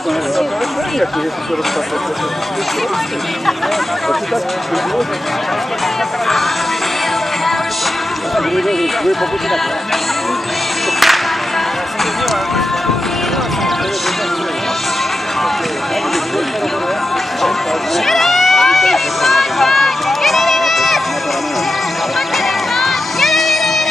Jo, je to pomoc,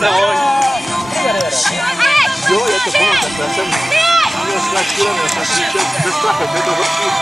já все это было так, на самом деле, у нас на первое, это уже